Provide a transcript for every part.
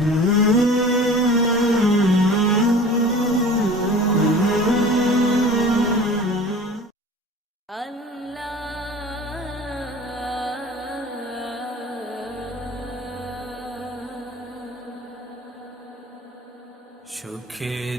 সুখে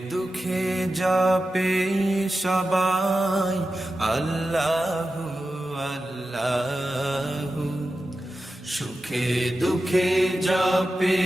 দুঃখে যাপে সবাই আল্লাহ আল্লাহ। সুখে দুঃখে যাপে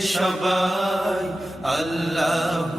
সবাই, আল্লাহ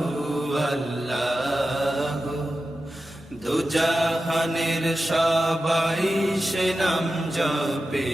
আল্লাহ। দুজাহানের সবাই সে নাম জপে,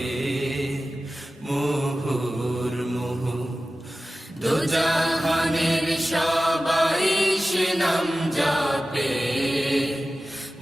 মুহুর মুহু। দুজাহানের সবাই সে নাম জপে,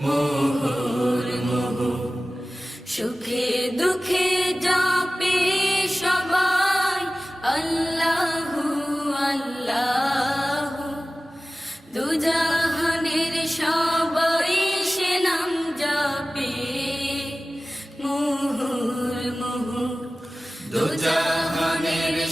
মুহুর মুহু। সুখে দুঃখে যাপে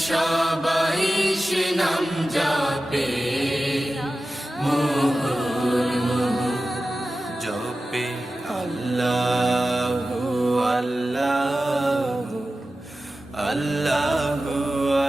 সবাই সে নাম জপে। মুহুর মুহু জপে আল্লাহ আল্লাহ আল্লাহ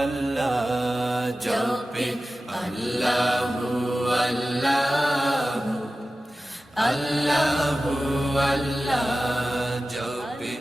আল্লাহ জপে আল্লাহ আল্লাহ আল্লাহ আল্লাহ জপে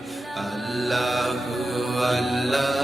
আল্লাহ আল্লাহ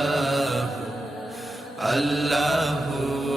আল্লাহ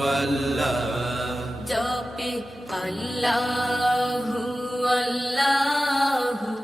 আল্লাহ। জপে আল্লাহু আল্লাহু।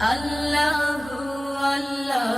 আল্লাহু আল্লাহ।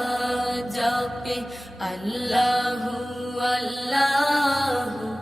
জপে আল্লাহু আল্লাহু।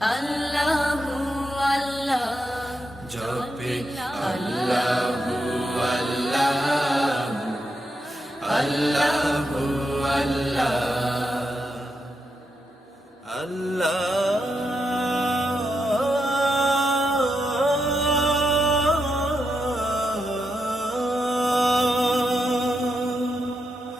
আল্লাহু আল্লাহ। জপে আল্লাহ আল্লাহ। আল্লাহ আল্লাহ।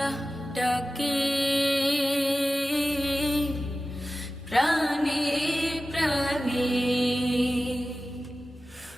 আল্লাহ ডাকে। প্রাণে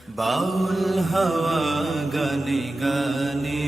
বাউল হাওয়া গানে গানে।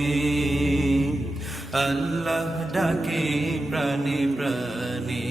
আল্লাহ ডাকে প্রাণে।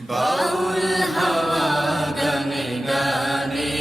বাউল হাওয়া গানে গানে।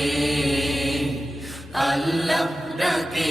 আল্লাহ ডাকে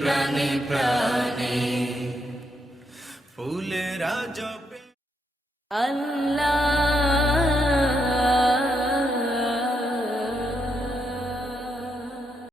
প্রাণে প্রাণে। ফুলেরা জপে আল্লাহ।